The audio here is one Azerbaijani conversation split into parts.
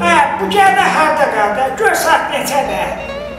Hə, bu gəldə harda qaldı? Gör saat neçədir?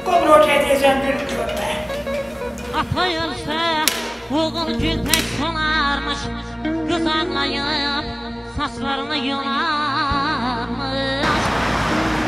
Qoy o gedəcəm bir görmə. Ata ölsə, oğul gül pək solarmış Qız ağlayıb, saçlarını yolarmış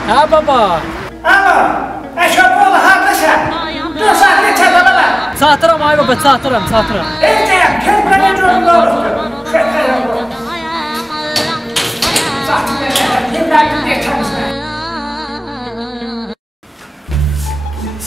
Hə baba. Alo, Əşrəf oğlu hardasan? Gör saat neçədir bala? Çatıram ay baba, çatıram, çatıram. Evdəyəm, gəl mənə görüm. Şəkərəm bu. Saat neçədir? Yeməyin neçədir?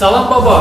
Salam baba.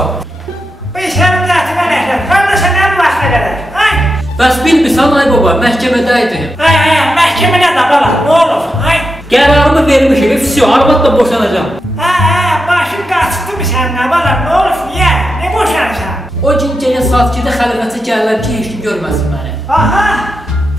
Bir sənin zətibə nəşət. Hardasan nə vaxta qədər? Ay, Bəs bilmirsən ay baba, məhkəmədəydim. ay, ay, məhkəmədə də bala, nə olub? Ay, Qərarımı vermişəm, vəsiyo, arvadla boşanacağam. hə, hə, başın qaçdı mı sənin bala? Nə olub? Niyə? Nə boşanırsan? O gün gecə saat 2-də xəlvətə gəlirlər ki, heç kim görməsin məni. Aha,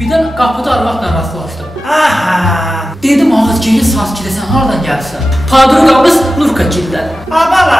Birdən qapıda arvadla rastlaşdım. aha. Dedim, ağız gecə saat 2-də sən hardan gəlirsən? Padruqamız Nurka gildən. Abala,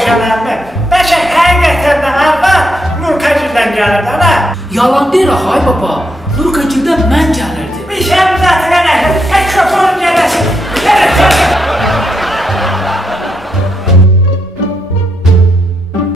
şey görə boşanarmı? Bəlkə həqiqətən də arvad Nurkacildən gəlir də, hə? Yalan deyir axı ay baba. Nurka gildən mən gəlirdim. Bir sənin